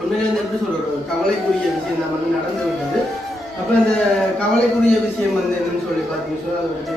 உண்மையிலே வந்து எப்படி சொல்றது கவலைக்குரிய விஷயம் தான் வந்து நடந்து விட்டது. அப்போ அந்த கவலைக்குரிய விஷயம் வந்து என்னன்னு சொல்லி பார்த்தீங்கன்னா அது வந்து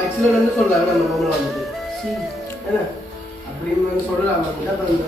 ஆக்சுவலாக வந்து சொல்றாங்க நம்ம நோம்புல வந்துட்டு. என்ன? அப்படின்னு சொல்கிறாங்க அப்படின்னா வந்துட்டு அப்போ அந்த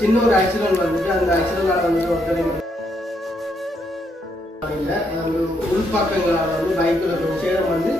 சின்ன ஒரு ஆக்சிடென்ட் வந்துட்டு அந்த ஆக்சிடென்டால வந்துட்டு ஒருத்தர் இல்ல, அந்த உள்பக்கங்களால் வந்து பைக்கில் சேதம் வந்து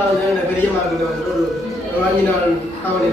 அதனால வந்து பெரிய மார்க்கிட்ட வந்து ஒரு ஒரு அஞ்சு நாள்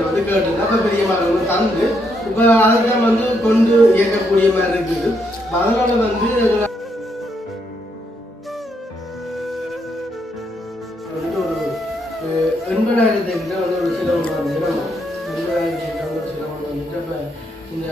வந்து கேட்டு அப்போ பெரிய வந்து தந்து இப்போ அதெல்லாம் வந்து கொண்டு இயக்கக்கூடிய மாதிரி இருக்குது. அதனால் அதனால வந்து வந்துட்டு ஒரு அஹ், எண்பதாயிரத்தை கிட்ட வந்து ஒரு சிலவு வந்து எண்பதாயிரத்தி எண்பதாயிரத்தை கிட்ட ஒரு வந்துட்டு இப்போ இந்த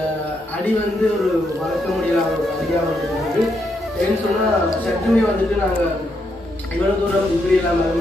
அடி வந்து ஒரு வளர்க்க முடியாத ஒரு அடியாக வந்துட்டு ஏன்னு சொன்னால் சட்டுமே வந்துட்டு நாங்கள் இவ்வளோ தூரம் இப்படி இல்லாமல்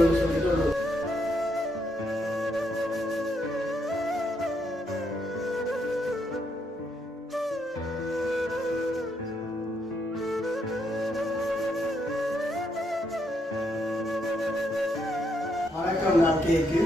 கேக்கு.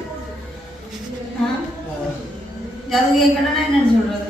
அது கேட்கணும்னா என்னன்னு சொல்றது?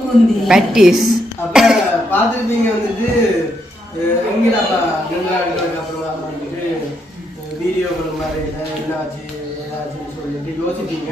பூந்தி. பட்டிஸ் அப்ப வந்துட்டு அஹ், எங்கடாப்பா ரெண்டு நாட்களுக்கு அப்புறமா வந்துட்டு வீடியோக்கள் மாதிரி ஏதாவது என்ன ஆச்சு ஏதாச்சுன்னு சொல்லிட்டு யோசிப்பீங்க.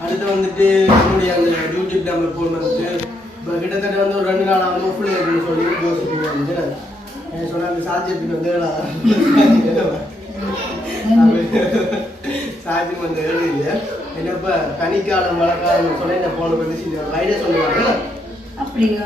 அடுத்து வந்துட்டு என்னுடைய அந்த யூடியூப் நம்பர் ஃபோன் வந்துட்டு இப்போ கிட்டத்தட்ட வந்து ஒரு ரெண்டு நாளாக வந்து ஒப்புள் இருக்குன்னு சொல்லி யோசிப்பீங்க வந்து எனக்கு சொன்ன அந்த சார்ஜருக்கு வந்து சார்ஜிங் வந்து ஏழு இல்லை. என்னப்பா பனிக்காலம் மழைக்காலம் சொன்ன இந்த ஃபோனுக்கு வந்து சின்ன லைடாக சொல்லுவாங்க. அப்படிங்க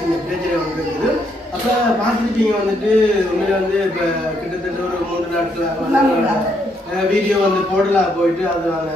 சின்ன பிரச்சனை வந்துருக்குது அப்போ பார்த்துருப்பீங்க வந்துட்டு உண்மையில வந்து இப்போ கிட்டத்தட்ட ஒரு மூணு நாட்கள் வீடியோ வந்து போடலாம் போயிட்டு அதுக்கான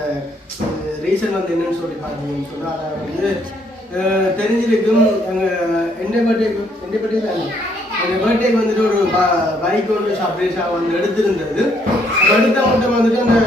ரீசன் வந்து என்னன்னு சொல்லி பார்த்தீங்கன்னு சொன்னால் அதை வந்து தெரிஞ்சிருக்கும் எங்கள் எந்த பர்த்டேக்கு எந்த பர்த்டே தான் எங்கள் பர்த்டேக்கு வந்துட்டு ஒரு பைக் ஒன்று சர்ப்ரைஸாக வந்து எடுத்திருந்தது. எடுத்த மட்டும் வந்துட்டு அந்த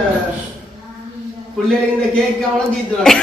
பிள்ளைங்க இந்த கேக் அவ்வளோ தீர்த்துறாங்க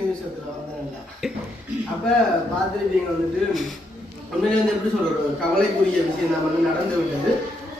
நிமிஷத்தில் வந்தேன்ல அப்ப பார்த்துருப்பீங்க வந்துட்டு உண்மையிலே வந்து எப்படி சொல்றது ஒரு கவலைக்குரிய விஷயம் தான் வந்து நடந்து விட்டது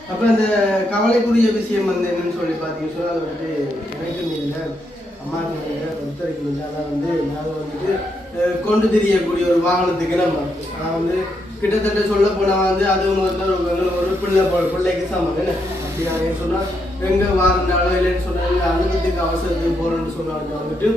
அப்ப அந்த கவலைக்குரிய விஷயம் வந்து என்னன்னு சொல்லி பார்த்தீங்கன்னு அது வந்து எனக்கும் இல்லை அம்மாவுக்கு இல்லை ஒருத்தருக்கு இல்லை அதான் வந்து நாங்கள் வந்துட்டு கொண்டு திரியக்கூடிய ஒரு வாகனத்துக்கு நம்ம நான் வந்து கிட்டத்தட்ட சொல்ல போனா வந்து அது வந்து ஒரு ஒரு பிள்ளை பிள்ளைக்கு சமம். என்ன? அப்படி நான் சொன்னா எங்க இல்லைன்னு சொன்னாங்க அனுபவத்துக்கு அவசரத்துக்கு போறோம்னு சொன்னாங்க வந்துட்டு.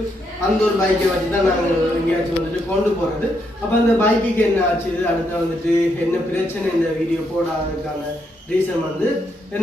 அந்த ஒரு பைக்கை வச்சு தான் நாங்கள் எங்கேயாச்சும் வந்துட்டு கொண்டு போறது. அப்போ அந்த பைக்குக்கு என்ன ஆச்சு? அடுத்து வந்துட்டு என்ன பிரச்சனை இந்த வீடியோ போடாததுக்கான ரீசன் வந்து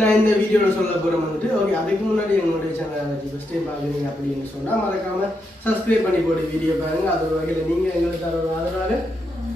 நான் இந்த வீடியோவில் சொல்ல போகிறேன் வந்துட்டு. ஓகே அதுக்கு முன்னாடி எங்களுடைய சேனலை ஃபஸ்ட் டைம் பார்க்குறீங்க அப்படின்னு சொன்னால் மறக்காமல் சப்ஸ்கிரைப் பண்ணி போட்டு வீடியோ பாருங்க. அது ஒரு வகையில் நீங்கள் எங்களுக்கு தர ஆதரவாக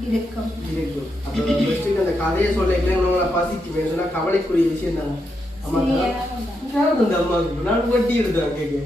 இருக்கும் இருக்கும் அப்போ ஃபஸ்ட்டு அந்த கதையை சொல்லிக்கலாம் உங்களை பசிக்கு சொன்னா கவலைக்குரிய விஷயம் தானே அம்மா அந்த அம்மாவுக்கு நான் வட்டி எடுத்தேன் கேட்க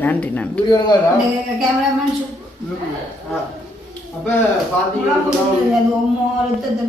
நன்றி நன்றி. அப்போ அழுத்தத்தை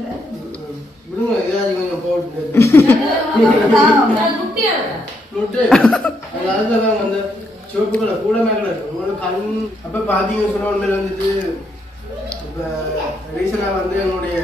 விடுங்க ஏதாச்சும் கொஞ்சம் போட்டு நுட்டு அது அதுதான் அந்த சிவப்பு கலர் கூட உங்களுக்கு கண் அப்போ பார்த்தீங்கன்னு சொன்ன உண்மையில வந்துட்டு இப்போ ரீசனாக வந்து என்னுடைய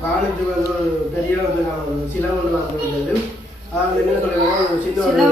வாகனத்துக்கு வந்து ஒரு பெரிய வந்து நான் ஒரு சில ஒன்று வாங்க வேண்டியது அது என்ன சொல்லுவாங்க சின்ன ஒரு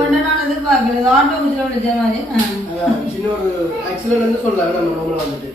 சின்ன ஒரு ஆக்சிடென்ட் வந்து சொல்லலாம் நம்ம நம்மள வந்துட்டு.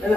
என்ன?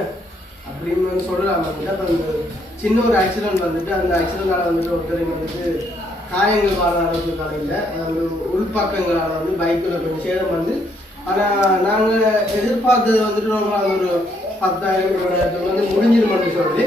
அப்படின்னு சொல்லலாம் வந்துட்டு அப்போ அந்த சின்ன ஒரு ஆக்சிடென்ட் வந்துட்டு அந்த ஆக்சிடென்டால வந்துட்டு ஒருத்தருக்கு வந்துட்டு காயங்கள் வர அளவுக்கு காலையில் அந்த உள்பக்கங்களால் வந்து பைக்கில் கொஞ்சம் சேதம் வந்து ஆனால் நாங்கள் எதிர்பார்த்தது வந்துட்டு அது ஒரு பத்தாயிரம் இருபதாயிரத்துக்கு வந்து முடிஞ்சிருமான்னு சொல்லி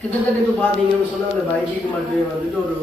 கிட்டத்தட்ட இப்போ பார்த்தீங்கன்னு சொன்னால் அந்த பைக்குக்கு மட்டும் வந்துட்டு ஒரு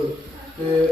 அஹ்,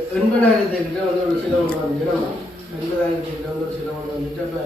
கிட்ட வந்து ஒரு சிலவு வந்துட்டு நம்ம எண்பதாயிரத்தை கிட்ட வந்து ஒரு சிலவு வந்துட்டு அப்போ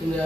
இந்த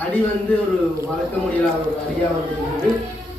அடி வந்து ஒரு வளர்க்க முடியாத ஒரு அடியாக வந்துருக்கு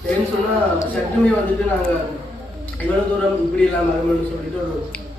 ஏன்னு சொன்னால் சட்டுமே வந்துட்டு நாங்கள் இவ்வளோ தூரம் இப்படி இல்லாமல் சொல்லிட்டு ஒரு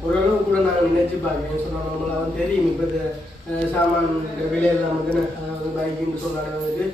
ஓரளவு கூட நாங்கள் நினைச்சு பார்க்கணும் சொன்னால் நம்மளாம் தெரியும். இப்போ இந்த அஹ், சாமான் இந்த விலையெல்லாம் வந்து அதாவது பைக்குன்னு சொன்னாலே வந்துட்டு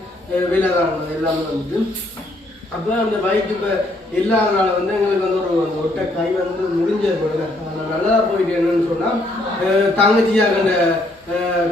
விலை தான் எல்லாமே வந்துட்டு. அப்போ அந்த பைக் இப்போ இல்லாதனால வந்து எங்களுக்கு வந்து ஒரு அந்த ஒட்ட கை வந்து முடிஞ்சது போயிடுங்க நல்லா போயிட்டு என்னன்னு சொன்னால் தங்கச்சியாக அந்த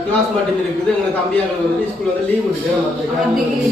கிளாஸ் மட்டும் இருக்குது. எங்கள் தம்பியாக வந்து ஸ்கூல் வந்து லீவ் விட்டுட்டு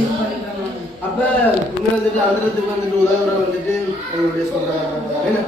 அப்போ இன்னும் வந்துட்டு அதுலத்துக்கு வந்துட்டு உதவுற வந்துட்டு எங்களுடைய சொந்தக்காரங்க என்ன?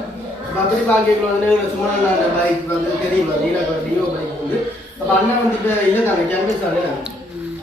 அப்படி பார்க்கல வந்து சும்மா நான் பைக் வந்து தெரியும். நீலா டியோ பைக் வந்து. அப்ப அண்ணன் வந்து இப்போ இதை தானே? கேம்பஸ் தானே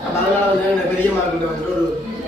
அப்ப அதனால வந்து எனக்கு பெரிய மார்க்கிட்ட வந்து ஒரு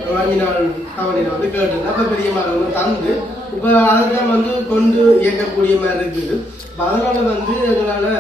ஒரு அஞ்சு நாள் தவணையில் வந்து கேட்டிருந்தேன். அப்போ பெரிய மார்க் வந்து தந்து. இப்போ அதெல்லாம் வந்து கொண்டு இயக்கக்கூடிய மாதிரி இருக்குது. அப்ப அதனால வந்து எங்களால்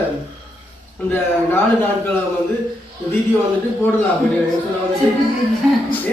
இந்த நாலு நாட்களை வந்து வீடியோ வந்துட்டு போடலாம்.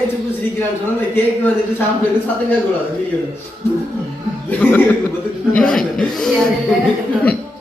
சுப்பு சிரிக்கிறான்னு சொன்னா இந்த கேக் வந்துட்டு சாப்பிட்டு சத்தம் கேட்கக்கூடாது வீடியோவில்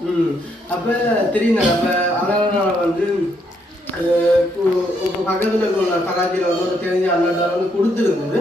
ம். அப்ப தெரியுங்க அப்ப அதனால வந்து பக்கத்துல இருக்கிற கராச்சியில வந்து ஒரு தெரிஞ்ச அண்ணாட்ட வந்து கொடுத்துருந்தது.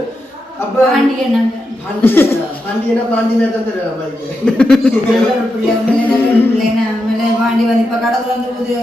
அப்ப பாண்டியன் பாண்டியனா பாண்டியனா பாண்டியனா தான் தருவேன் பைக்கு நல்ல ஒரு பிள்ளை உண்மையிலே நல்ல ஒரு பிள்ளைங்க உண்மையிலே பாண்டி வந்து இப்போ கடவுள் வந்து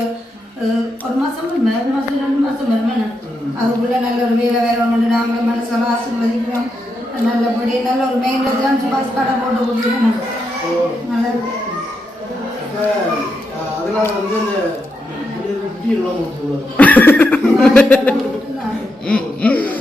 ஒரு மாசம் வருமே ஒரு மாசம் ரெண்டு மாசம் வருமே அதுக்குள்ள நல்ல ஒரு வேலை வேற ஒன்று நாங்களும் மனசெல்லாம் ஆசீர்வதிக்கிறோம் நல்லபடி நல்ல ஒரு மெயின் தான் சுபாஷ் கடை போட்டு கொடுத்துருக்கணும் நல்லா அதனால வந்து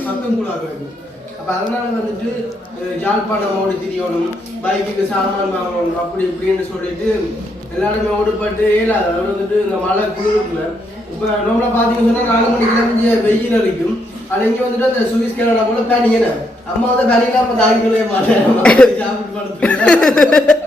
சத்தம் கூட அப்ப அதனால வந்துட்டு அஹ், யாழ்ப்பாணம் ஓடி திரியணும் பைக்குக்கு சாமான் வாங்கணும் அப்படி இப்படின்னு சொல்லிட்டு எல்லாருமே ஓடுபட்டு ஏலாது அது வந்துட்டு இந்த மழை குளிருக்குல இப்ப நம்மள பாத்தீங்கன்னு சொன்னா நாலு மணிக்கு கொஞ்சம் வெயில் அடிக்கும். ஆனா இங்க வந்துட்டு அந்த சுவிஸ் கேரளா போல பனியன அம்மா வந்து பனி இல்லாம தாங்கிக்கொள்ளவே மாட்டேன். சாப்பிட்டு படுத்து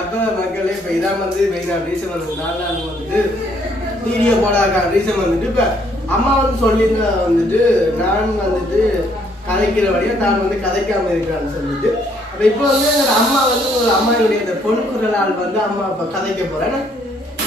அப்ப மக்களே இப்ப இதான் வந்து மெயினா ரீசன் அது வந்துட்டு வீடியோ போடாத ரீசன் வந்துட்டு இப்ப அம்மா வந்து சொல்லியிருந்தா வந்துட்டு நான் வந்துட்டு கதைக்கிற வழியா நான் வந்து கதைக்காம இருக்கிறான்னு சொல்லிட்டு இப்போ வந்து என்னோட அம்மா வந்து ஒரு அம்மாவுடைய அந்த பொன் குரலால் வந்து அம்மா இப்ப கதைக்க போறேன்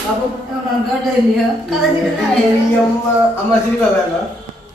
அப்போ நான் கேட்டது இல்லையோ? கதைச்சிட்டு அம்மா அம்மா சிரிப்பா வேணாம்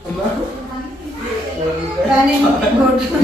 அம்மா.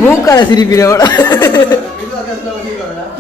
மூக்கால சிரிப்பினோட மெதுவா பேசினா சிரிப்பா வேணாம்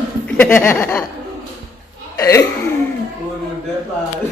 ஒரு முட்டை பால்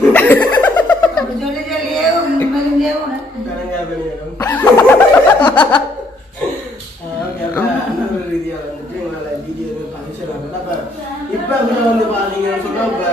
அப்படி சொல்லி சொல்லியே மெலிஞ்சே போனேன் வந்துட்டு எங்களால் video எதுவும் பதிவு இப்போ கூட வந்து பார்த்தீங்கன்னு சொன்னால் இப்போ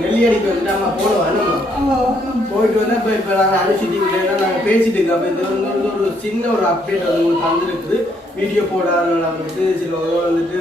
நெல்லியடிக்கு வந்துட்டு அம்மா போனோம் போயிட்டு வந்தால் இப்போ இப்போ நாங்கள் அனுப்பிச்சிட்டு நாங்கள் நாங்க பேசிட்டு இருக்கோம். அப்ப இது வந்து ஒரு- சின்ன ஒரு அப்டேட் வந்து உங்களுக்கு தந்திருக்குது வீடியோ போடாதனால வந்துட்டு சில ஒரு வந்துட்டு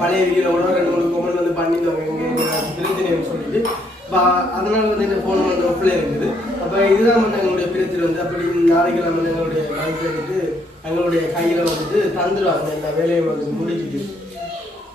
பழைய வீடியோல கூட ரெண்டு மூணு கமெண்ட் வந்து பண்ணியிருந்தவங்க எங்க பிரச்சனைன்னு சொல்லிட்டு அப்ப அதனால வந்து இந்த போன் வந்து ஒப்பில் இருக்குது அப்ப இதுதான் வந்து எங்களுடைய பிரச்சனை வந்து. அப்படி நாளைக்கு நம்ம எங்களுடைய பைக் வந்துட்டு எங்களுடைய கையில வந்துட்டு தந்துடுவாங்க எல்லா வேலையும் வந்து முடிச்சுட்டு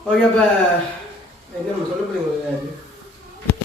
ஓகே அப்ப என்ன சொல்ல போறீங்க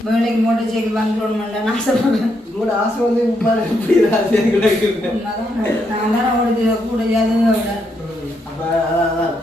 வேலைக்கு மோட்டர் சைக்கிள் வாங்கணும்னு நான் சொல்றேன் உங்களோட ஆசை வந்து எப்படி ஆசையாக. நான் தானே ஓடுது. கூட விட அப்ப அதான் அதான்.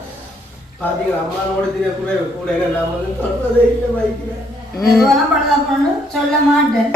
பாத்தீங்களா? அம்மாவோட தெரிய கூட கூட நான் வந்து சொல்றதே இல்லை பைக்கில் சொல்ல மாட்டேன்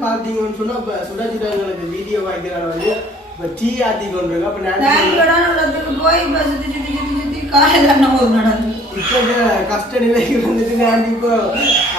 பாத்தீங்கன்னு சொன்னா இப்ப சுடாச்சிட்டாங்களுக்கு வீடியோ வாய்க்கிறாங்க வந்து இப்ப டீ ஆத்தி கொண்டிருக்க அப்ப நான் போய் இப்ப சுத்தி சுத்தி சுத்தி சுத்தி காலையில் நடந்து இப்ப கஷ்ட நிலைக்கு வந்துட்டு நான் இப்போ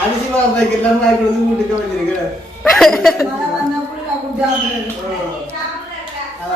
அரிசி மாப்பாய்க்கு எல்லாம் வாங்கி வந்து வீட்டுக்கு வச்சிருக்கேன் மழை வந்தா புள்ளா குடிச்சு சாப்பிடுறது அதான்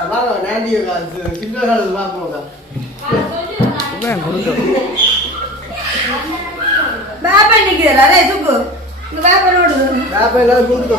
வாங்க நாண்டியோ காசு சில்வர் காலத்து பார்ப்போம் பேப்பர் நிக்கிறதா டேய் சுப்பு இங்க பேப்பர் ஓடுது வேப்ப எல்லாரும் கூட்டு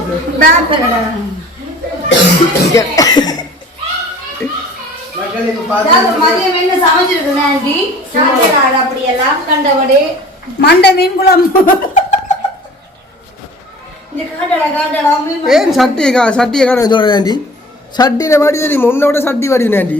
மதியம் என்ன சமைச்சிருக்கு அப்படியெல்லாம் கண்டபடி மண்டை மீன் குழம்பு இந்த காட்டடா காட்டடா மீன் ஏன் சட்டியை கா சட்டியை காண சொல்றேன் ஆண்டி? சட்டியில வாடி தெரியுமா? உன்னோட சட்டி வாடி ஆண்டி.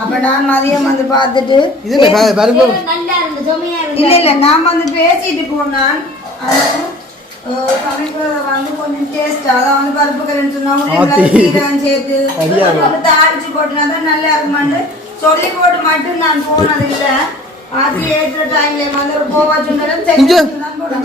அப்ப நான் மதியம் வந்து பார்த்துட்டு இது இல்ல இருந்து இல்ல நான் வந்து பேசிட்டு போனான் வந்து கொஞ்சம் டேஸ்ட் அதான் வந்து பருப்பு கரண்ட் சொன்னாங்க சேர்த்து. தாளிச்சு போட்டுனா தான் நல்லா இருக்குமான்னு சொல்லி போட்டு மட்டும் நான் போனது கோவா.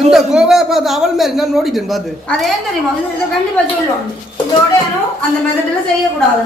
இந்த கோவையை பார்த்து அவள் மாதிரி நான் நோடிட்டேன் பார்த்து அது ஏன் தெரியுமா இது இதை கண்டிப்பா சொல்லுவோம் இதோட அந்த மெத்தட்ல செய்யக்கூடாது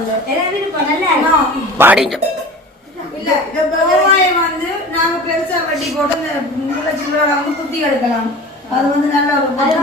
இல்ல இந்த வெங்காயம் வந்து நாங்க பெருசா வெட்டி போட்டு இந்த சில்லறை வந்து குத்தி எடுக்கலாம் அது வந்து நல்ல ஒரு மாதிரி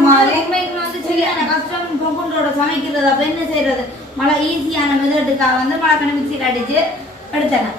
வந்து சரியான கஷ்டம் பொங்குன்றோட சமைக்கிறது அப்ப என்ன செய்யறது மழை ஈஸியான மெதட்டுக்காக வந்து மழை கண்ணு மிக்சியில் அடிச்சு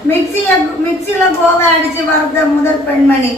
மிக்சிய மிக்சியில கோவை அடிச்சு வறுத்த முதல் பெண்மணி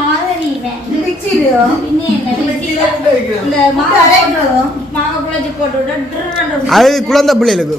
மாதிரி மிக்சிலையோ அது குழந்தை பிள்ளைகளுக்கு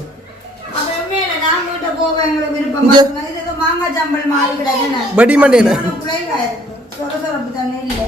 அது உண்மையில நான் வீட்டை போக எங்களுக்கு விருப்பம் பாருங்க. இது ஏதோ மாங்காய் சாம்பல் மாதிரி கிடக்குன்னு படி மண்டேன பிள்ளைங்க இருக்கு சொர சொரப்பு தானே இல்லை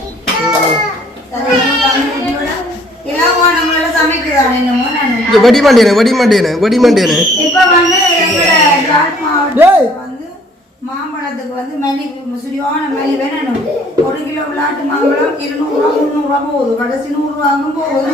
சரி, நமக்கு அந்த குட்டியோட இலவானங்களோட சமைக்கிறான் என்னமோ நான் வடி மண்டேன வடி மண்டேன வடி மண்டேன இப்ப வந்து வந்து மாம்பழத்துக்கு வந்து மல்லி சரியான மல்லி வேணும் ஒரு கிலோ விளாட்டு மாம்பழம் இருநூறுவா முந்நூறுவா போகுது. கடைசி நூறுரூவாங்கும் போகுது.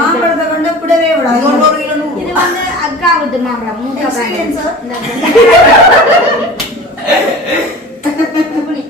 மாம்பழத்தை கொண்டு விடவே விடாது. இது வந்து அக்கா விட்டு மாம்பழம்.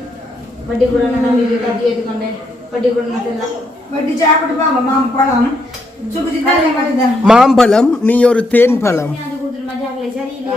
கூட நான் வீடு கட்டி எடுத்துக்கொண்டேன் வட்டி கூட நான் வெட்டி சாப்பிட்டு பாங்க மாம்பழம் சுக்கு சித்தாலே மாதிரிதான் மாம்பழம் நீ ஒரு தேன் பழம் ஆட்டி கொடுத்துட்டு மஜாக்களை சரியில்லை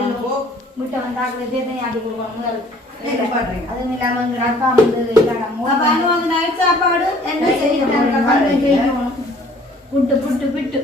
முட்டை வந்து ஆக்கலை தேர்தல் ஆட்டி கொடுக்கணும் முதல் அதுவும் இல்லாம எங்க அக்கா வந்து இல்லாம அப்ப அங்க வந்து நைட் சாப்பாடு என்ன செய்ய புட்டு புட்டு புட்டு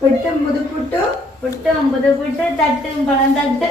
புட்டு முது புட்டு புட்டு ஐம்பது புட்டு தட்டு பழம் தட்டு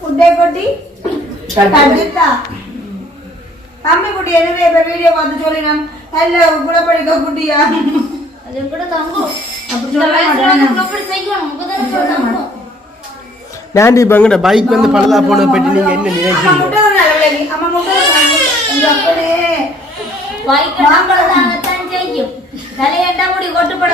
புட்டை கொட்டி தட்டித்தா தம்பி குட்டி எனவே இப்ப வீடியோ பார்த்து சொல்லினோம் நல்ல குணப்படிக்க குட்டியா. அது கூட தங்கும். அப்படி சொல்ல மாட்டானே. நாண்டி பங்கட பைக் வந்து பழுதா போன பற்றி நீங்க என்ன அம்மா நினைக்கிறீங்க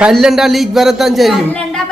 பல்லண்டா லீக் வரத்தான் செய்யும். பல்லண்டா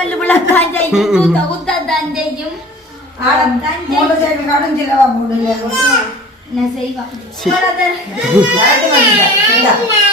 பல்லு பிள்ளத்தான் செய்யும் கூத்த குத்தத்தான் செய்யும் ஆடத்தான் செய்யும் மோட்டர் சைக்கிள் கடன் செலவா போடுங்க என்ன செய்வான்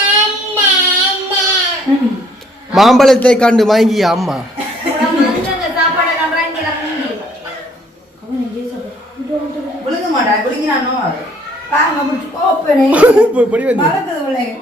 சி. மாம்பழத்தை கண்டு வாங்கிய அம்மா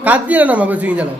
கத்தியில நம்ம கொஞ்சம்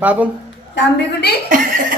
பாப்போம். தம்பி குட்டி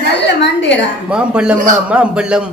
நல்ல மண்டியடா. மாம்பழம் மாம்பழம்.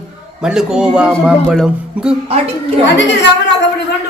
மல்லு கோவா மாம்பழம்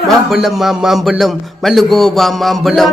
மாம்பழம் மா மாம்பழம். மல்லு கோவா மாம்பழம்.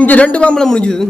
இங்க ரெண்டு மாம்பழம் முடிஞ்சது.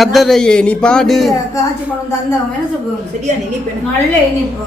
கத்தரையே நீ பாடு. காய்ச்சி பழம் தந்தவங்க என்ன சுக்கு? சரியா நீ இப்ப நல்ல இனிப்பு.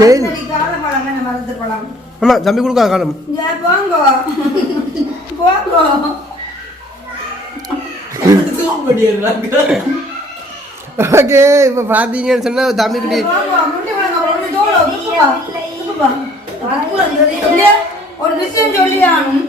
சரி. மரத்தடி கால பழம் என்ன மரத்து பழம்? ஆமா தம்பி கொடுக்கா காணும் இங்க போங்க போங்க ஓகே இப்போ பார்த்தீங்கன்னு சொன்னா தம்பி குட்டி ஒரு விஷயம் சொல்லி ஆனும்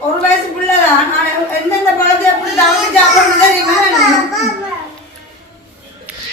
ஒரு வயசு பிள்ளைதான் ஆனா எந்தெந்த பழத்தை எப்படி தமிழ் சாப்பிடணும் தெரியுமா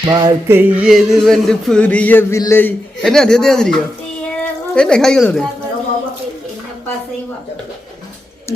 வாழ்க்கை எதுவென்று புரியவில்லை. என்ன தெரியும் என்ன கைகள் ஒரு என்னப்பா செய்வா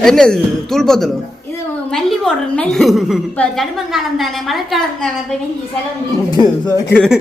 என்ன இது? தூள் போத்தலும் இது மல்லி போடுறேன் மல்லி. இப்ப கடுமங்காலம் தானே மழைக்காலம் தானே இப்ப வெஞ்சி செலவு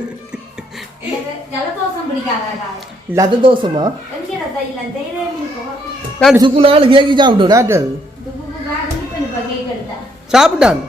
ஜலதோஷம் பிடிக்காதா லத தோசமா வெங்கிற தையில தைரியம் இருக்கும் நான் சுக்கு நாலு கேக்கு சாப்பிட்டோம் நாட்டு சாப்பிட்டான்?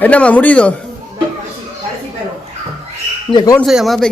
என்னம்மா முடியுதோ? இங்க கோன் செய்ய மாப்பே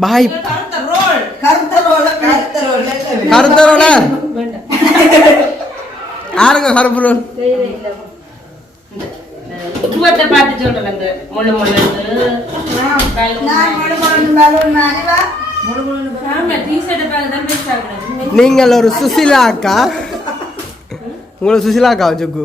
பாய் கருத்த ரோல் கருத்த ரோல் ஆருங்க கருப்பு உருவத்தை பார்த்து சொல்றேன் அந்த முழு முழு நீங்கள் ஒரு சுசிலா அக்கா உங்களை சுசிலா அக்கா சுக்கு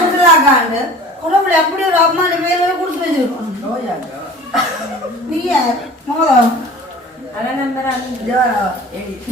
சுற்றுலாக்காண்டு, உடம்புல அப்படி ஒரு பேர் வரை கொடுத்து வச்சிருக்கோம். நீ யார்? மோதம். கேட்டா இன்னைக்கு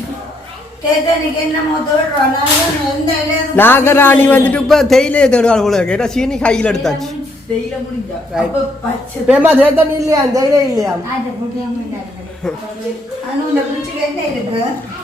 நாகராணி வந்துட்டு இப்ப தேயிலையை தேடுவாள் உங்களுக்கு ஏன்னா சீனி கையில் எடுத்தாச்சு. பேமா தேத்தன் இல்லையா தேயிலை. இல்லையா?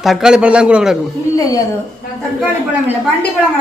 தக்காளி பழம் கூட கிடக்கும் இல்லையா தக்காளி பழம் இல்லை. பண்டி பழம்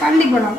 பண்டி பழம்.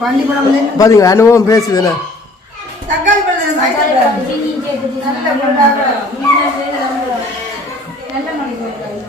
பண்டி பழம் பாத்தீங்களா? அனுபவம் பேசுது தக்காளி பழம்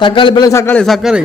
தக்காளி பிள்ளை சக்காளி சர்க்கரை.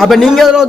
அப்ப நீங்க அதுல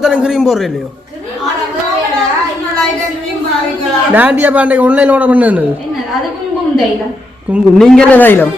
நாண்டியா பாண்டே ஆன்லைன் ஆர்டர் பண்ணனது அது குங்கும தைலம் குங்குமம் நீங்க என்ன தைலம்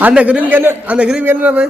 அந்த கிரீம் என்ன அந்த கிரீம் என்ன பே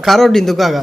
கரோட்டி துக்காக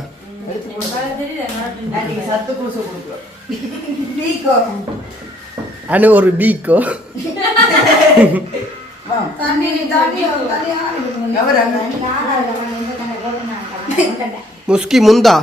அனு ஒரு பீக்கோ ముస్కి ముందా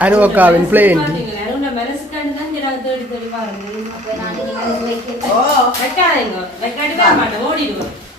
అని ఒక విన్ప్లే ఏంటి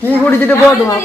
டீ குடிச்சிட்டு போட்டுமா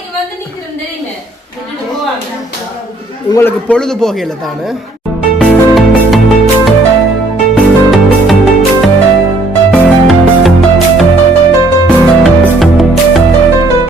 உங்களுக்கு பொழுது போகையில் தானே?